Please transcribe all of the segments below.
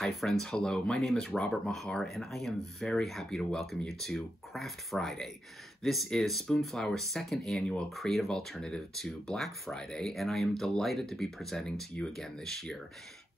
Hi friends, hello. My name is Robert Mahar and I am very happy to welcome you to Craft Friday. This is Spoonflower's second annual creative alternative to Black Friday and I am delighted to be presenting to you again this year.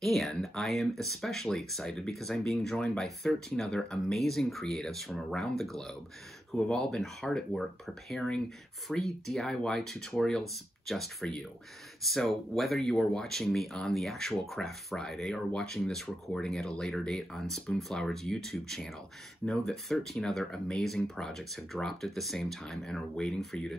And I am especially excited because I'm being joined by 13 other amazing creatives from around the globe who have all been hard at work preparing free DIY tutorials just for you. So whether you are watching me on the actual Craft Friday or watching this recording at a later date on Spoonflower's YouTube channel, know that 13 other amazing projects have dropped at the same time and are waiting for you to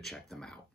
check them out.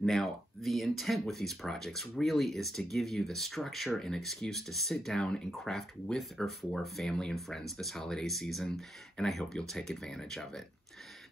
Now, the intent with these projects really is to give you the structure and excuse to sit down and craft with or for family and friends this holiday season, and I hope you'll take advantage of it.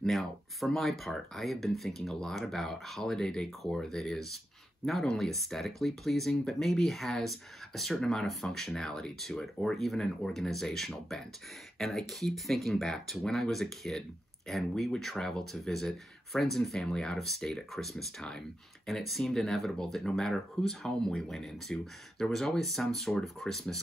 Now, for my part, I have been thinking a lot about holiday decor that is not only aesthetically pleasing, but maybe has a certain amount of functionality to it or even an organizational bent. And I keep thinking back to when I was a kid and we would travel to visit friends and family out of state at Christmas time. And it seemed inevitable that no matter whose home we went into, there was always some sort of Christmas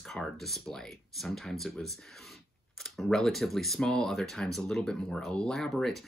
card display. Sometimes it was relatively small, other times a little bit more elaborate.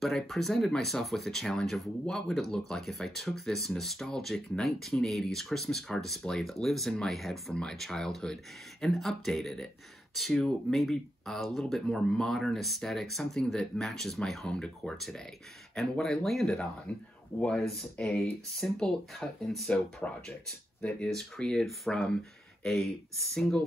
But I presented myself with the challenge of what would it look like if I took this nostalgic 1980s Christmas card display that lives in my head from my childhood and updated it to maybe a little bit more modern aesthetic, something that matches my home decor today. And what I landed on was a simple cut and sew project that is created from a single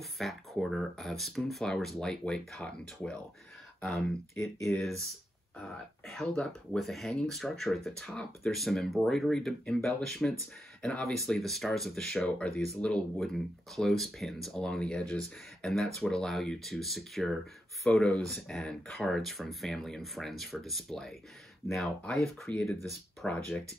fat quarter of Spoonflower's lightweight cotton twill. Um, it is uh, held up with a hanging structure at the top. There's some embroidery embellishments, and obviously the stars of the show are these little wooden clothespins along the edges, and that's what allow you to secure photos and cards from family and friends for display. Now, I have created this project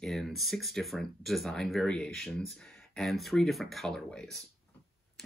in six different design variations and three different colorways.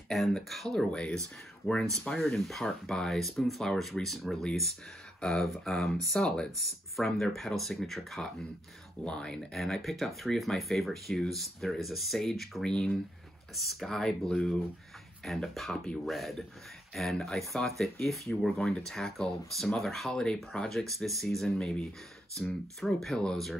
And the colorways were inspired in part by Spoonflower's recent release of um, solids from their Petal Signature Cotton line. And I picked out three of my favorite hues. There is a sage green, a sky blue, and a poppy red. And I thought that if you were going to tackle some other holiday projects this season, maybe some throw pillows or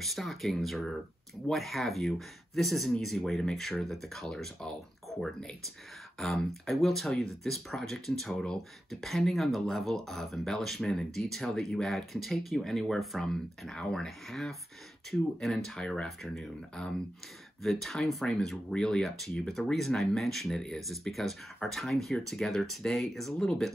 stockings or what have you, this is an easy way to make sure that the colors all coordinate. Um, I will tell you that this project in total, depending on the level of embellishment and detail that you add, can take you anywhere from an hour and a half to an entire afternoon. Um, the time frame is really up to you, but the reason I mention it is, is because our time here together today is a little bit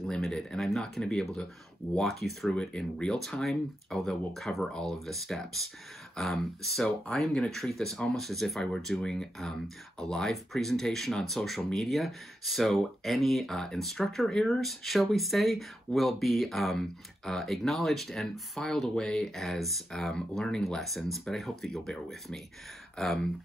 limited and I'm not gonna be able to walk you through it in real time, although we'll cover all of the steps. Um, so I am going to treat this almost as if I were doing um, a live presentation on social media. So any uh, instructor errors, shall we say, will be um, uh, acknowledged and filed away as um, learning lessons, but I hope that you'll bear with me. Um,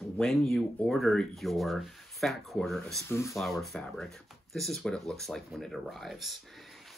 when you order your fat quarter of spoonflower fabric, this is what it looks like when it arrives.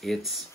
It's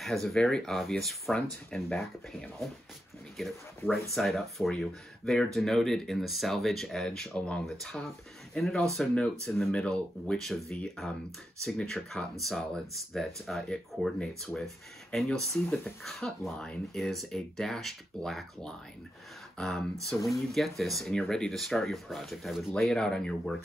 has a very obvious front and back panel. Let me get it right side up for you. They are denoted in the selvage edge along the top, and it also notes in the middle which of the um, signature cotton solids that uh, it coordinates with. And you'll see that the cut line is a dashed black line. Um, so when you get this and you're ready to start your project, I would lay it out on your work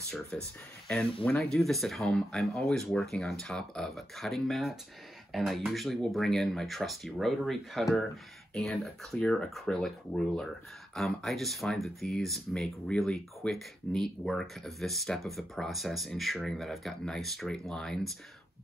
surface. And when I do this at home, I'm always working on top of a cutting mat and I usually will bring in my trusty rotary cutter and a clear acrylic ruler. Um, I just find that these make really quick, neat work of this step of the process, ensuring that I've got nice straight lines.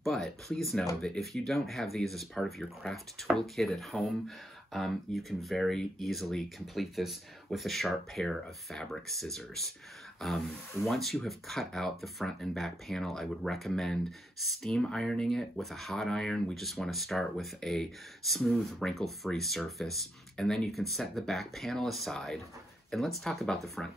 But please know that if you don't have these as part of your craft toolkit at home, um, you can very easily complete this with a sharp pair of fabric scissors. Um, once you have cut out the front and back panel, I would recommend steam ironing it with a hot iron. We just want to start with a smooth, wrinkle-free surface. And then you can set the back panel aside. And let's talk about the front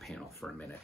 panel for a minute.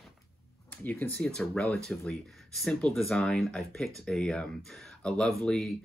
You can see it's a relatively simple design. I've picked a, um, a lovely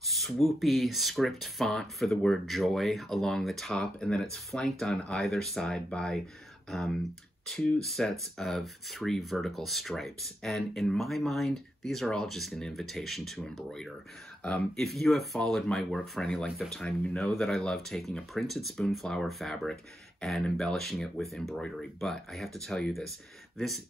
swoopy script font for the word joy along the top, and then it's flanked on either side by um, two sets of three vertical stripes. And in my mind, these are all just an invitation to embroider. Um, if you have followed my work for any length of time, you know that I love taking a printed spoonflower fabric and embellishing it with embroidery. But I have to tell you this, this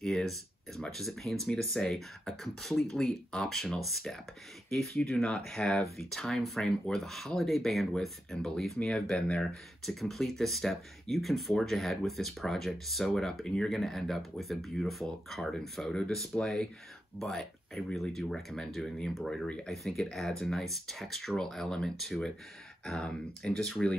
is as much as it pains me to say, a completely optional step. If you do not have the time frame or the holiday bandwidth, and believe me, I've been there, to complete this step, you can forge ahead with this project, sew it up, and you're gonna end up with a beautiful card and photo display. But I really do recommend doing the embroidery. I think it adds a nice textural element to it um, and just really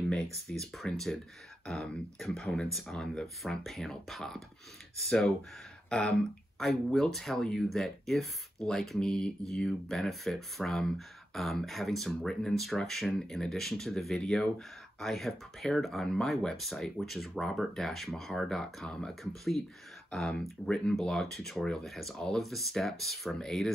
makes these printed um, components on the front panel pop. So um, I will tell you that if, like me, you benefit from um, having some written instruction in addition to the video, I have prepared on my website, which is robert-mahar.com, a complete um, written blog tutorial that has all of the steps from A to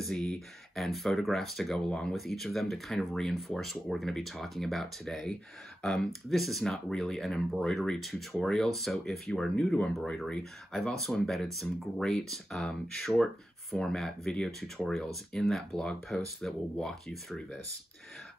Z and photographs to go along with each of them to kind of reinforce what we're going to be talking about today. Um, this is not really an embroidery tutorial, so if you are new to embroidery, I've also embedded some great um, short format video tutorials in that blog post that will walk you through this.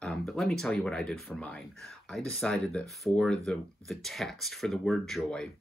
Um, but let me tell you what I did for mine. I decided that for the, the text, for the word joy,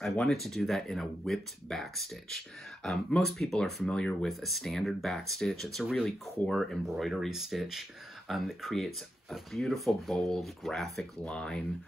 I wanted to do that in a whipped back stitch. Um, most people are familiar with a standard back stitch. It's a really core embroidery stitch um, that creates a beautiful, bold, graphic line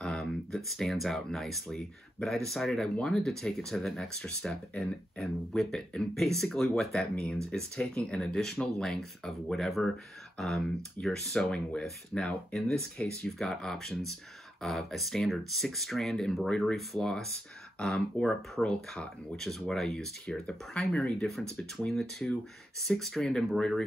um, that stands out nicely. But I decided I wanted to take it to the extra step and, and whip it. And basically what that means is taking an additional length of whatever um, you're sewing with. Now, in this case, you've got options of a standard six strand embroidery floss, um, or a pearl cotton, which is what I used here. The primary difference between the two, six strand embroidery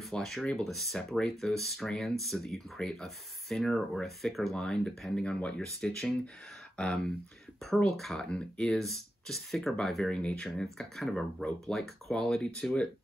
floss, you're able to separate those strands so that you can create a thinner or a thicker line depending on what you're stitching. Um, pearl cotton is just thicker by very nature and it's got kind of a rope-like quality to it.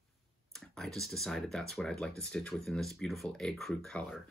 I just decided that's what I'd like to stitch with in this beautiful ecru color.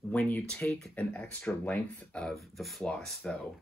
When you take an extra length of the floss though,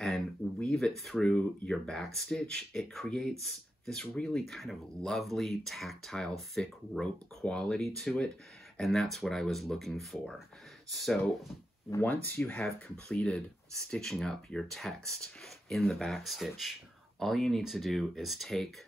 and weave it through your back stitch, it creates this really kind of lovely tactile thick rope quality to it. And that's what I was looking for. So once you have completed stitching up your text in the back stitch, all you need to do is take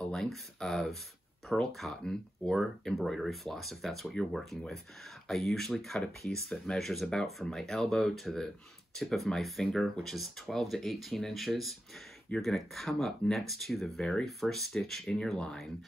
a length of pearl cotton or embroidery floss if that's what you're working with. I usually cut a piece that measures about from my elbow to the tip of my finger, which is 12 to 18 inches. You're gonna come up next to the very first stitch in your line,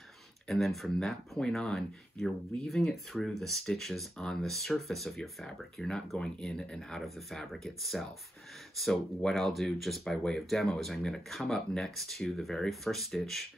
and then from that point on, you're weaving it through the stitches on the surface of your fabric. You're not going in and out of the fabric itself. So what I'll do just by way of demo is I'm gonna come up next to the very first stitch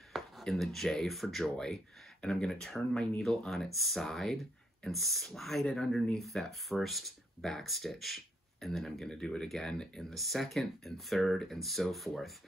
in the J for joy, and I'm gonna turn my needle on its side and slide it underneath that first back stitch and then I'm going to do it again in the second and third and so forth.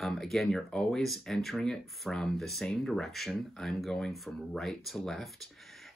Um, again, you're always entering it from the same direction. I'm going from right to left.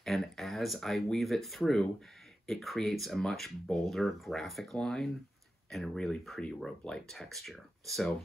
And as I weave it through, it creates a much bolder graphic line and a really pretty rope-like texture. So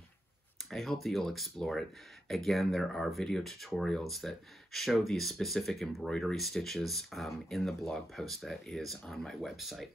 I hope that you'll explore it. Again, there are video tutorials that show these specific embroidery stitches um, in the blog post that is on my website.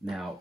Now,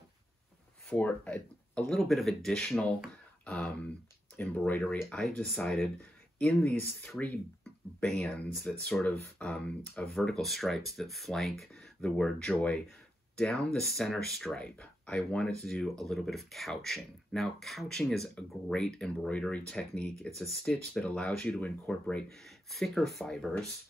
for a, a little bit of additional um, embroidery, I decided in these three bands that sort of, um, of vertical stripes that flank the word joy, down the center stripe, I wanted to do a little bit of couching. Now, couching is a great embroidery technique. It's a stitch that allows you to incorporate thicker fibers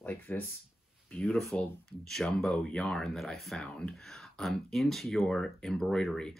like this beautiful jumbo yarn that I found um, into your embroidery.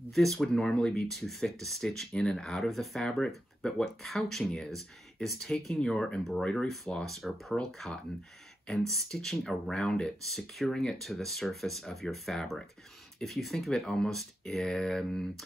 This would normally be too thick to stitch in and out of the fabric, but what couching is, is taking your embroidery floss or pearl cotton and stitching around it, securing it to the surface of your fabric. If you think of it almost in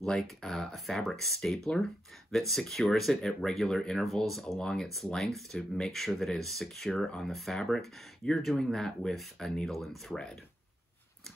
like a, a fabric stapler that secures it at regular intervals along its length to make sure that it is secure on the fabric, you're doing that with a needle and thread.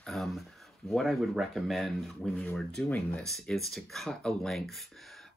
Um, what I would recommend when you are doing this is to cut a length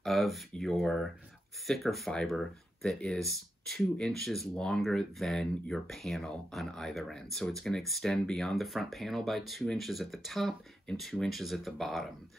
of your thicker fiber that is two inches longer than your panel on either end. So it's going to extend beyond the front panel by two inches at the top and two inches at the bottom.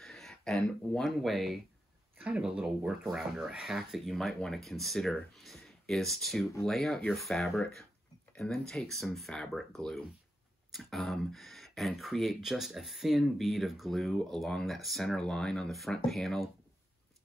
And one way, kind of a little workaround or a hack that you might want to consider is to lay out your fabric and then take some fabric glue um, and create just a thin bead of glue along that center line on the front panel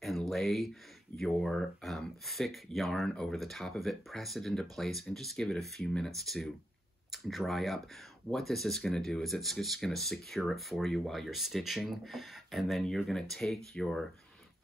and lay your um, thick yarn over the top of it, press it into place, and just give it a few minutes to dry up. What this is going to do is it's just going to secure it for you while you're stitching, and then you're going to take your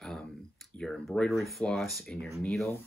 um, your embroidery floss and your needle,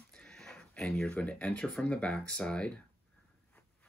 and you're going to enter from the back side.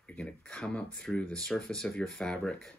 You're going to come up through the surface of your fabric,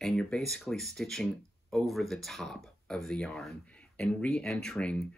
and you're basically stitching over the top of the yarn and re-entering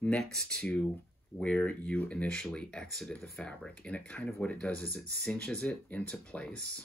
next to where you initially exited the fabric. And it kind of what it does is it cinches it into place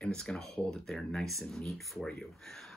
and it's gonna hold it there nice and neat for you.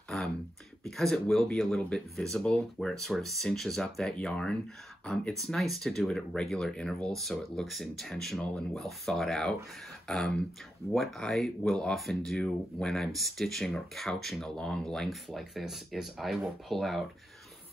Um, because it will be a little bit visible where it sort of cinches up that yarn, um, it's nice to do it at regular intervals so it looks intentional and well thought out. Um, what I will often do when I'm stitching or couching a long length like this is I will pull out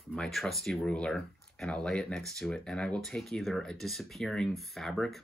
my trusty ruler and I'll lay it next to it and I will take either a disappearing fabric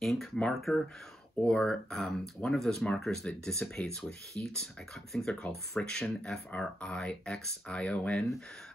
ink marker or um, one of those markers that dissipates with heat. I think they're called Frixion, F-R-I-X-I-O-N.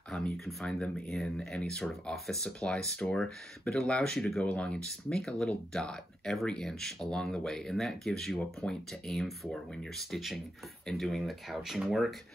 Um, you can find them in any sort of office supply store, but it allows you to go along and just make a little dot every inch along the way, and that gives you a point to aim for when you're stitching and doing the couching work.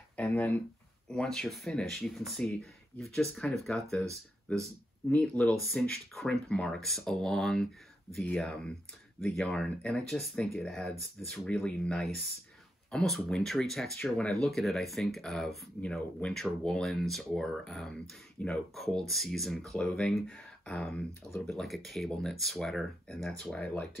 And then once you're finished, you can see you've just kind of got those, those neat little cinched crimp marks along the, um, the yarn. And I just think it adds this really nice, almost wintry texture. When I look at it, I think of, you know, winter woolens or, um, you know, cold season clothing, um, a little bit like a cable knit sweater. And that's why I liked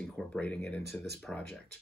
incorporating it into this project.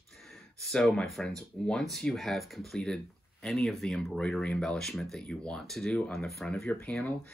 So my friends, once you have completed any of the embroidery embellishment that you want to do on the front of your panel,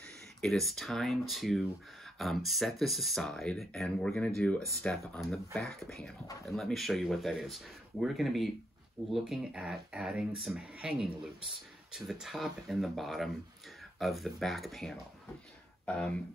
it is time to um, set this aside and we're gonna do a step on the back panel. And let me show you what that is. We're gonna be looking at adding some hanging loops to the top and the bottom of the back panel. Um,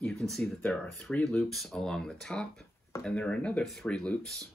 you can see that there are three loops along the top and there are another three loops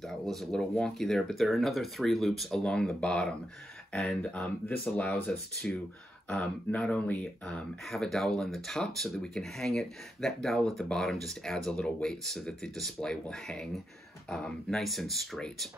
that was a little wonky there, but there are another three loops along the bottom. And um, this allows us to um, not only um, have a dowel in the top so that we can hang it, that dowel at the bottom just adds a little weight so that the display will hang um, nice and straight.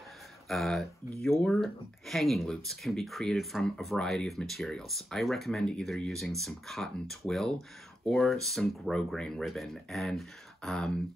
Uh, your hanging loops can be created from a variety of materials. I recommend either using some cotton twill or some grosgrain ribbon. And um,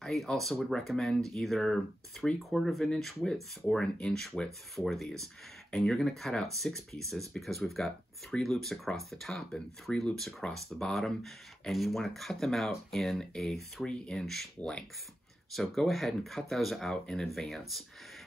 I also would recommend either three quarter of an inch width or an inch width for these. And you're gonna cut out six pieces because we've got three loops across the top and three loops across the bottom. And you wanna cut them out in a three inch length. So go ahead and cut those out in advance.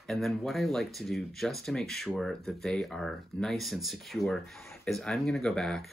And then what I like to do just to make sure that they are nice and secure is I'm gonna go back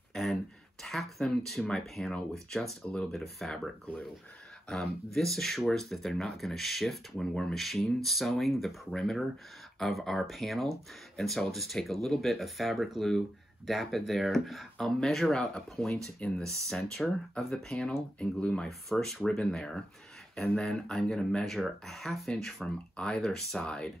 and tack them to my panel with just a little bit of fabric glue. Um, this assures that they're not going to shift when we're machine sewing the perimeter of our panel. And so I'll just take a little bit of fabric glue, dap it there. I'll measure out a point in the center of the panel and glue my first ribbon there. And then I'm going to measure a half inch from either side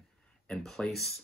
and place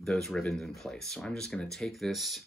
those ribbons in place. So I'm just going to take this,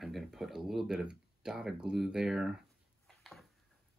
I'm going to put a little bit of dot of glue there,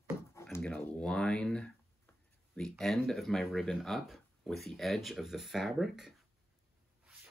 I'm going to line the end of my ribbon up with the edge of the fabric,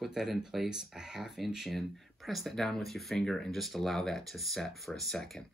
put that in place a half inch in, press that down with your finger and just allow that to set for a second.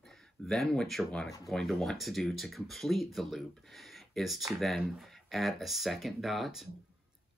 Then what you're want, going to want to do to complete the loop is to then add a second dot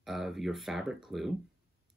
of your fabric glue,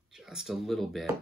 just a little bit.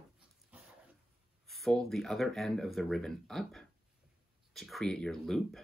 Fold the other end of the ribbon up to create your loop.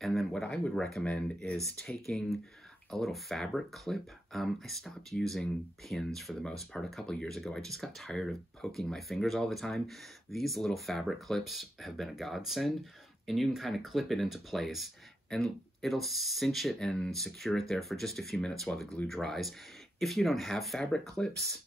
And then what I would recommend is taking a little fabric clip. Um, I stopped using pins for the most part a couple years ago. I just got tired of poking my fingers all the time. These little fabric clips have been a godsend and you can kind of clip it into place and it'll cinch it and secure it there for just a few minutes while the glue dries. If you don't have fabric clips,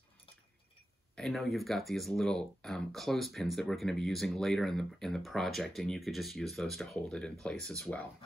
I know you've got these little um, clothespins that we're going to be using later in the in the project, and you could just use those to hold it in place as well.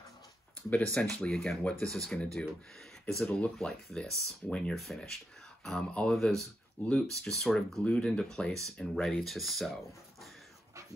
But essentially, again, what this is going to do is it'll look like this when you're finished. Um, all of those loops just sort of glued into place and ready to sew.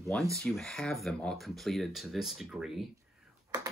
Once you have them all completed to this degree,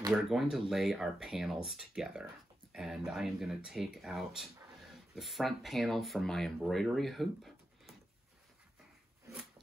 we're going to lay our panels together. And I am going to take out the front panel from my embroidery hoop,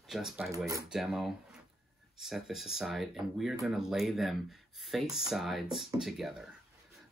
just by way of demo. Set this aside, and we're going to lay them face sides together.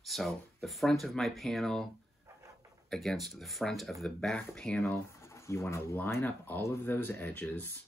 So the front of my panel against the front of the back panel, you want to line up all of those edges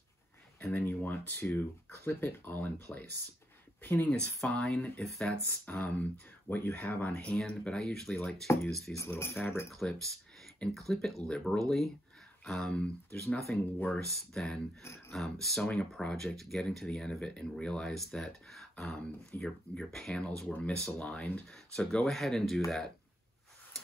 and then you want to clip it all in place. Pinning is fine if that's um, what you have on hand, but I usually like to use these little fabric clips and clip it liberally. Um, there's nothing worse than um, sewing a project, getting to the end of it, and realize that um, your, your panels were misaligned. So go ahead and do that.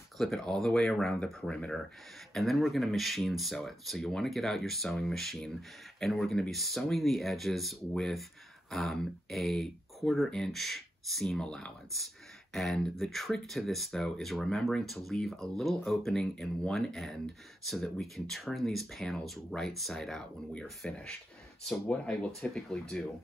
Clip it all the way around the perimeter, and then we're going to machine sew it. So you want to get out your sewing machine, and we're going to be sewing the edges with um, a quarter inch seam allowance. And the trick to this though is remembering to leave a little opening in one end so that we can turn these panels right side out when we are finished. So what I will typically do,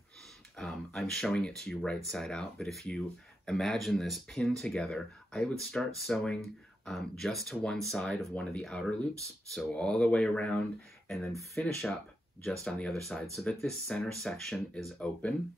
um, I'm showing it to you right side out, but if you imagine this pinned together, I would start sewing um, just to one side of one of the outer loops, so all the way around, and then finish up just on the other side so that this center section is open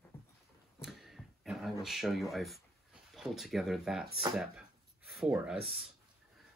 and I will show you, I've pulled together that step for us.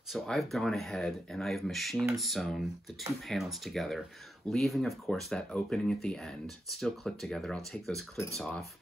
So I've gone ahead and I have machine sewn the two panels together, leaving, of course, that opening at the end, still clipped together. I'll take those clips off.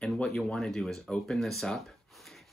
And what you'll want to do is open this up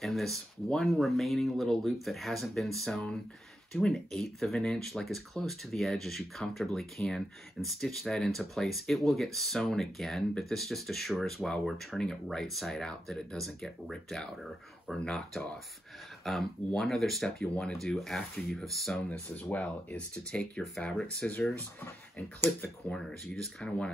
and this one remaining little loop that hasn't been sewn, do an eighth of an inch, like as close to the edge as you comfortably can, and stitch that into place. It will get sewn again, but this just assures while we're turning it right side out that it doesn't get ripped out or, or knocked off. Um, one other step you'll want to do after you have sewn this as well is to take your fabric scissors and clip the corners. You just kind of want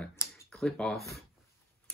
to clip off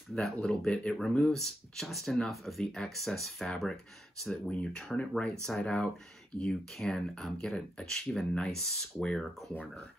that little bit. It removes just enough of the excess fabric so that when you turn it right side out, you can um, get a, achieve a nice square corner.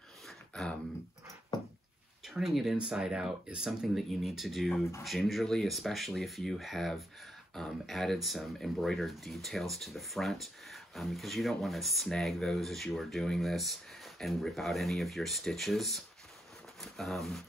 Um, turning it inside out is something that you need to do gingerly, especially if you have um, added some embroidered details to the front, um, because you don't want to snag those as you are doing this and rip out any of your stitches. Um,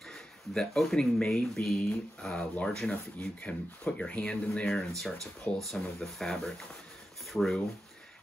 the opening may be uh, large enough that you can put your hand in there and start to pull some of the fabric through.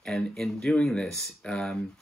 And in doing this, um,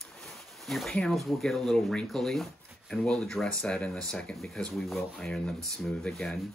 your panels will get a little wrinkly, and we'll address that in a second because we will iron them smooth again.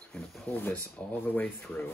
So I'm gonna pull this all the way through.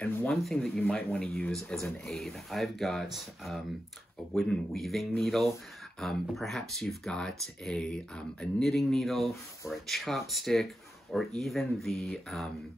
And one thing that you might want to use as an aid, I've got um, a wooden weaving needle. Um, perhaps you've got a, um, a, knitting needle or a chopstick or even the, um,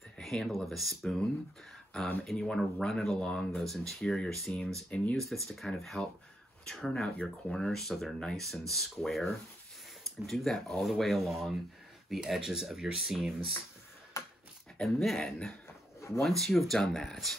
the handle of a spoon um, and you want to run it along those interior seams and use this to kind of help turn out your corners so they're nice and square. And do that all the way along the edges of your seams. And then, once you have done that,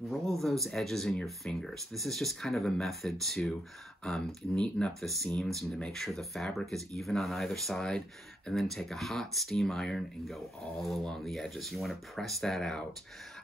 roll those edges in your fingers. This is just kind of a method to um, neaten up the seams and to make sure the fabric is even on either side. And then take a hot steam iron and go all along the edges. You want to press that out.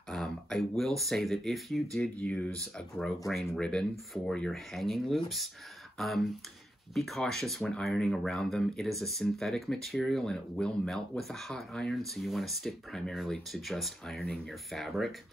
Um, I will say that if you did use a grosgrain ribbon for your hanging loops, um, be cautious when ironing around them. It is a synthetic material and it will melt with a hot iron, so you want to stick primarily to just ironing your fabric.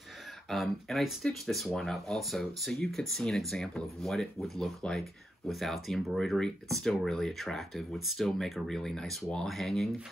Um, and I stitched this one up also so you could see an example of what it would look like without the embroidery. It's still really attractive, would still make a really nice wall hanging.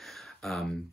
Um,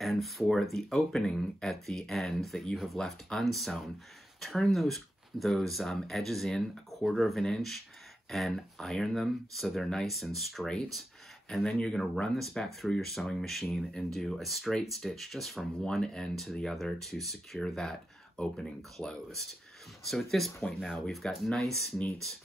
and for the opening at the end that you have left unsewn, turn those those um, edges in a quarter of an inch and iron them so they're nice and straight. And then you're gonna run this back through your sewing machine and do a straight stitch just from one end to the other to secure that opening closed. So at this point now, we've got nice, neat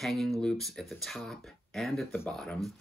hanging loops at the top and at the bottom.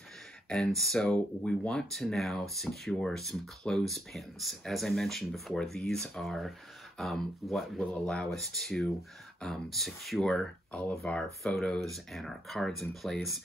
And so we want to now secure some clothespins. As I mentioned before, these are um, what will allow us to um, secure all of our photos and our cards in place.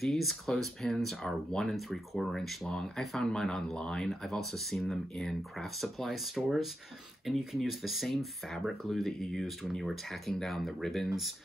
These clothespins are one and three quarter inch long. I found mine online. I've also seen them in craft supply stores. And you can use the same fabric glue that you used when you were tacking down the ribbons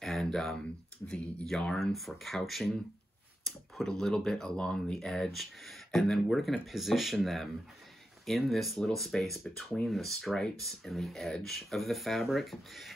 and um, the yarn for couching. Put a little bit along the edge. And then we're gonna position them in this little space between the stripes and the edge of the fabric.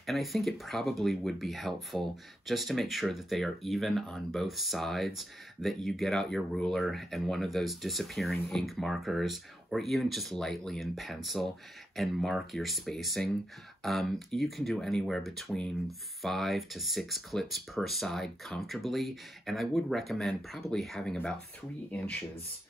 And I think it probably would be helpful just to make sure that they are even on both sides, that you get out your ruler and one of those disappearing ink markers, or even just lightly in pencil and mark your spacing. Um, you can do anywhere between five to six clips per side comfortably. And I would recommend probably having about three inches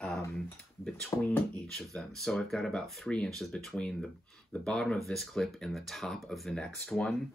um, between each of them. So I've got about three inches between the, the bottom of this clip and the top of the next one.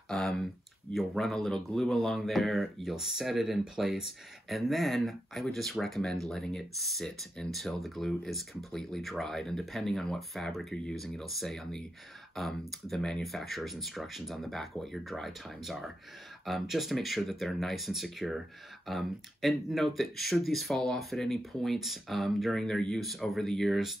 Um, you'll run a little glue along there, you'll set it in place, and then I would just recommend letting it sit until the glue is completely dried. And depending on what fabric you're using, it'll say on the, um, the manufacturer's instructions on the back what your dry times are um, just to make sure that they're nice and secure. Um, and note that should these fall off at any point um, during their use over the years,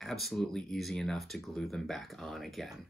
absolutely easy enough to glue them back on again.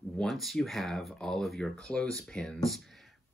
Once you have all of your clothes pins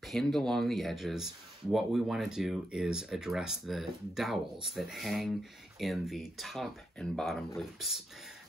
pinned along the edges, what we want to do is address the dowels that hang in the top and bottom loops.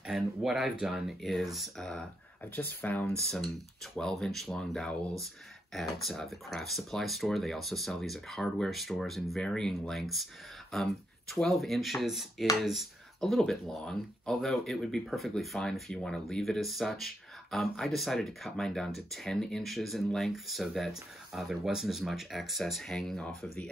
And what I've done is uh, I've just found some 12 inch long dowels at uh, the craft supply store. They also sell these at hardware stores in varying lengths. Um, 12 inches is a little bit long, although it would be perfectly fine if you want to leave it as such. Um, I decided to cut mine down to 10 inches in length so that uh, there wasn't as much excess hanging off of the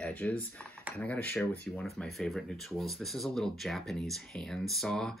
edges. And I got to share with you one of my favorite new tools. This is a little Japanese hand saw.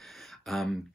Um,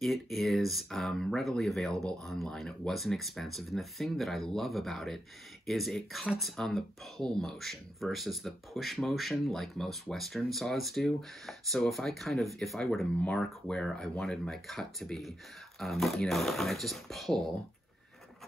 it is um, readily available online. It wasn't expensive. And the thing that I love about it is it cuts on the pull motion versus the push motion like most Western saws do. So if I kind of, if I were to mark where I wanted my cut to be, um, you know, and I just pull,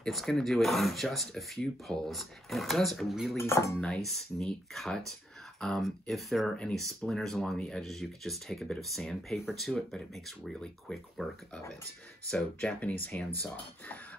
it's going to do it in just a few pulls. And it does a really nice, neat cut. Um, if there are any splinters along the edges, you could just take a bit of sandpaper to it, but it makes really quick work of it. So Japanese handsaw.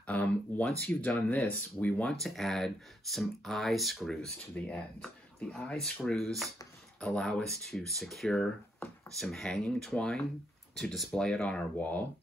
Um, once you've done this, we want to add some eye screws to the end. The eye screws allow us to secure some hanging twine to display it on our wall.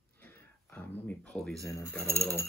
Um, let me pull these in. I've got a little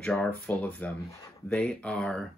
jar full of them. They are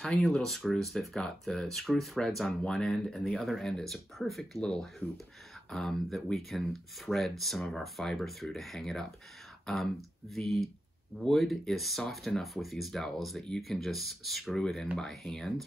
tiny little screws that've got the screw threads on one end and the other end is a perfect little hoop um, that we can thread some of our fiber through to hang it up. Um, the wood is soft enough with these dowels that you can just screw it in by hand.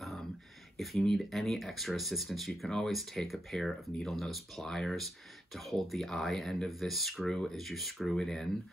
Um, if you need any extra assistance, you can always take a pair of needle nose pliers to hold the eye end of this screw as you screw it in.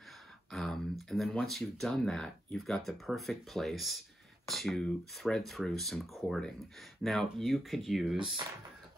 Um, and then once you've done that, you've got the perfect place to thread through some cording. Now you could use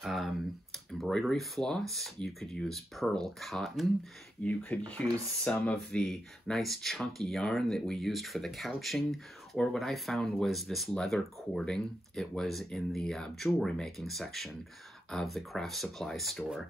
um, embroidery floss, you could use pearl cotton, you could use some of the nice chunky yarn that we used for the couching, or what I found was this leather cording. It was in the uh, jewelry making section of the craft supply store.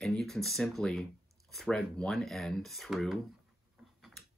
And you can simply thread one end through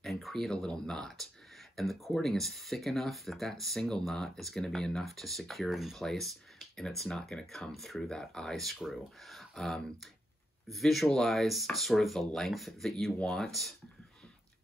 and create a little knot and the cording is thick enough that that single knot is going to be enough to secure it in place and it's not going to come through that eye screw. Um, visualize sort of the length that you want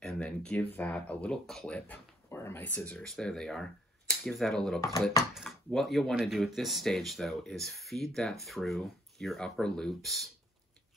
and then give that a little clip. Where are my scissors? There they are. Give that a little clip. What you'll want to do at this stage though is feed that through your upper loops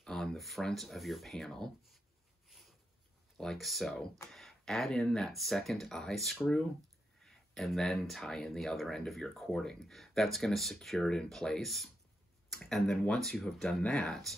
on the front of your panel like so add in that second eye screw and then tie in the other end of your cording. That's going to secure it in place. And then once you have done that,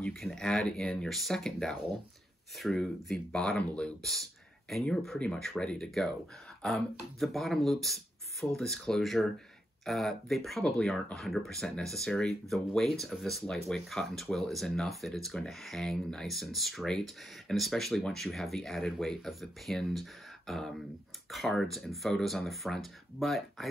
you can add in your second dowel through the bottom loops and you're pretty much ready to go. Um, the bottom loops, full disclosure, uh, they probably aren't 100% necessary. The weight of this lightweight cotton twill is enough that it's going to hang nice and straight, and especially once you have the added weight of the pinned um, cards and photos on the front, but I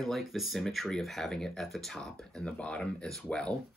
like the symmetry of having it at the top and the bottom as well.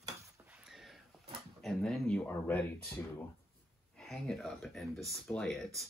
And then you are ready to hang it up and display it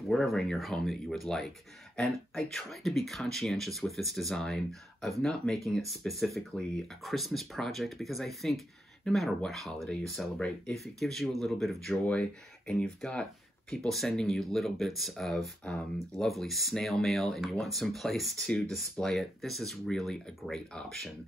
wherever in your home that you would like. And I tried to be conscientious with this design of not making it specifically a Christmas project because I think no matter what holiday you celebrate, if it gives you a little bit of joy and you've got people sending you little bits of um, lovely snail mail and you want some place to display it, this is really a great option.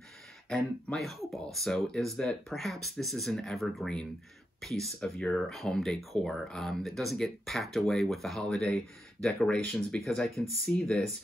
And my hope also is that perhaps this is an evergreen piece of your home decor um, that doesn't get packed away with the holiday decorations because I can see this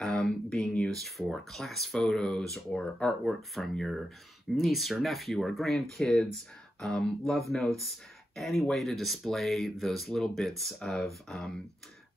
um, being used for class photos or artwork from your niece or nephew or grandkids, um, love notes, any way to display those little bits of um,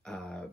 uh,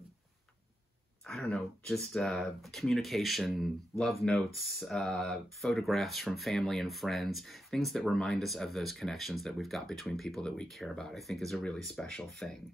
I don't know, just uh, communication, love notes, uh, photographs from family and friends, things that remind us of those connections that we've got between people that we care about, I think is a really special thing.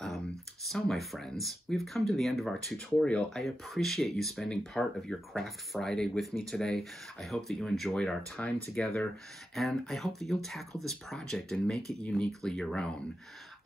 Um, so my friends, we've come to the end of our tutorial. I appreciate you spending part of your Craft Friday with me today. I hope that you enjoyed our time together, and I hope that you'll tackle this project and make it uniquely your own.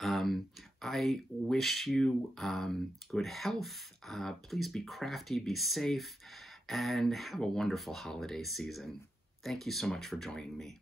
Um, I wish you um, good health. Uh, please be crafty, be safe, and have a wonderful holiday season. Thank you so much for joining me.